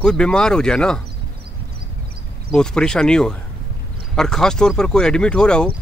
कोई बीमार हो जाए ना, बहुत परेशानी हो। और ख़ास तौर पर कोई एडमिट हो रहा हो,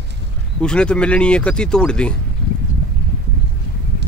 उसने तो मिलनी है कति तोड़ दें।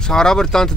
सारा वृतांत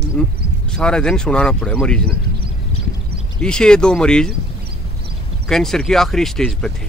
सारा दिन सुनाना पड़ा मरीज़ ने। इसे दो मरीज़ कैंसर की आखिरी स्टेज पर थे।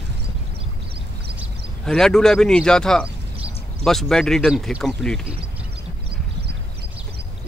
हिला डुला भी नहीं जा था, बस बेड रिडन थे कंप्लीटली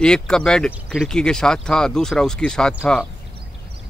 एक का बेड खिड़की के साथ था, दूसरा उसके साथ था।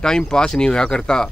टाइम पास नहीं हुआ करता।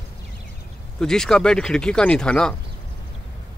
तो जिसका बेड खिड़की का नहीं था ना,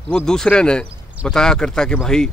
वो दूसरे ने बताया करता कि भाई,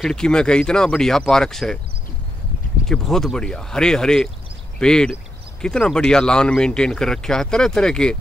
खिड़की में कहीं इतना बढ़िया पार्क है कि बहुत बढ़िया हरे हरे पेड़, कितना बढ़िया लान मेंटेन कर रखा है तरह तरह के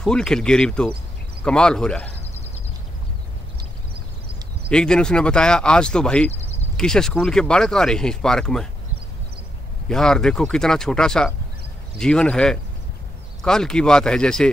फूल खिल गरीब तो कमाल हो रहा है। एक दिन उसने बताया, आज तो भाई किस स्कूल के बालक आ रहे हैं इस पार्क में? यार देखो कितना छोटा सा जीवन है कल की बात है जैसे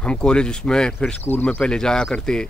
हम कॉलेज में, फिर स्कूल में पहले जाया करते।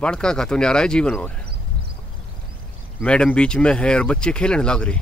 बड़का का तो न्यारा है जीवन और। मैडम बीच में है और बच्चे खेलने लग रहे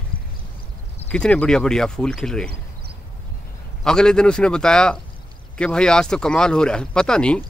कितने बढ़िया बढ़िया फूल खिल रहे हैं। अगले दिन उसने बताया कि भाई आज तो कमाल हो रहा है। पता नहीं,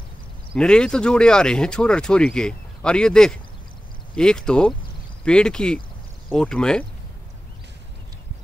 निरे तो जोड़े आ रहे हैं छोर और छोरी के। और ये देख, एक तो पेड़ की ओट में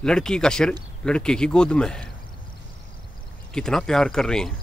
लड़की का सिर लड़के की गोद में है। कितना प्यार कर रहे हैं।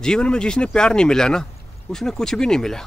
जीवन में जिसने प्यार नहीं मिला ना, उसने कुछ भी नहीं मिला।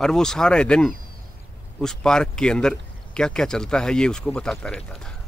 और वो सारे दिन उस पार्क के अंदर क्या क्या चलता है, ये उसको बताता रहता था।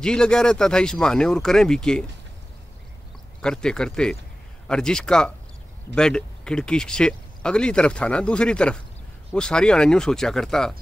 जी लगा रहता था इस बहाने और करें भी के करते करते और जिसका बेड खिड़की से अगली तरफ़ था ना, दूसरी तरफ़, वो सारी आनंद सोचा करता,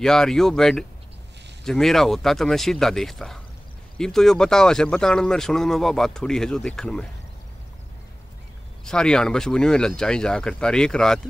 यार, यो बेड जब मेरा होता तो मैं सीधा देखता। इब तो यो बतावा से बताने में सुनने में वह बात थोड़ी है जो देखने में। सारी आन बस में ललचाई जाया करता एक रात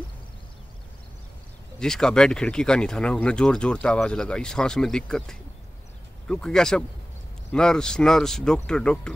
जिसका बेड खिड़की का नहीं था ना उसने ज़ोर ज़ोर से आवाज़ लगाई, सांस में दिक्कत थी। रुक गया सब, नर्स नर्स, डॉक्टर डॉक्टर।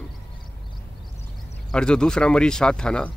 और जो दूसरा मरीज़ साथ था ना,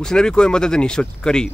उसने भी कोई मदद नहीं सोच करी।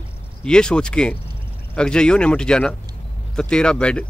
ये सोच के अगर यो निमट जाना तो तेरा बेड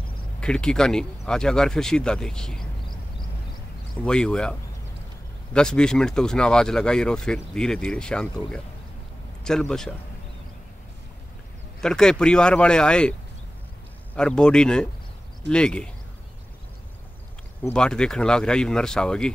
खिड़की का नहीं, आज अगर फिर सीधा देखिए। वही हुआ। दस बीस मिनट तो उसने आवाज़ लगाई और फिर धीरे धीरे शांत हो गया। चल बसा। तड़के परिवार वाले आए और बॉडी ने ले गए। वो बाट देखने लग रहा ये नर्स आवेगी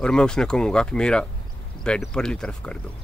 और मैं उसने कहूँगा कि मेरा बेड परली तरफ़ कर दो।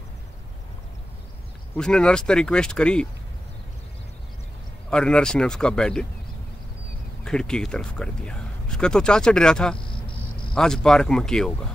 उसने नर्स से रिक्वेस्ट करी और नर्स ने उसका बेड खिड़की की तरफ़ कर दिया। उसका तो चा चढ़ रहा था। आज पार्क में क्या होगा।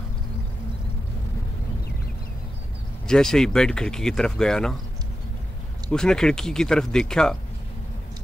जैसे ही बेड खिड़की की तरफ़ गया ना, उसने खिड़की की तरफ़ देखा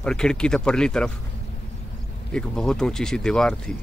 और खिड़की तक परली तरफ़। एक बहुत ऊँची सी दीवार थी।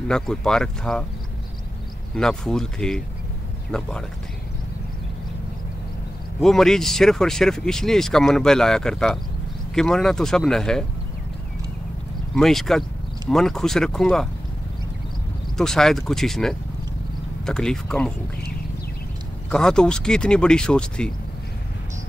ना कोई पार्क था, ना फूल थे, ना बालक थे। वो मरीज़ सिर्फ़ और सिर्फ़ इसलिए इसका मन बहलाया करता कि मरना तो सब न है। मैं इसका मन खुश रखूँगा। तो शायद कुछ इसने तकलीफ़ कम होगी। कहाँ तो उसकी इतनी बड़ी सोच थी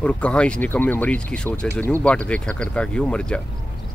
और कहाँ इस निकम्मे मरीज़ की सोच है जो न्यू बाट देखा करता कि वो मर जा।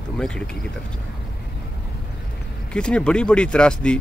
तो मैं खिड़की की तरफ़ जा कितनी बड़ी बड़ी त्रासदी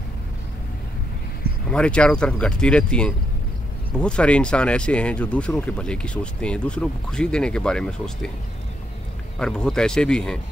हमारे चारों तरफ़ घटती रहती हैं। बहुत सारे इंसान ऐसे हैं जो दूसरों के भले की सोचते हैं, दूसरों को खुशी देने के बारे में सोचते हैं। और बहुत ऐसे भी हैं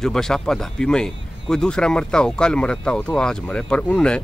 जो बसापा धापी में कोई दूसरा मरता हो, कल मरता हो तो आज मरे, पर उनने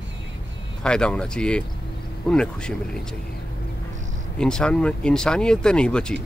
फ़ायदा होना चाहिए, उनने खुशी मिलनी चाहिए। इंसान में इंसानियत नहीं बची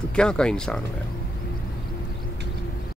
तो क्या का इंसान होया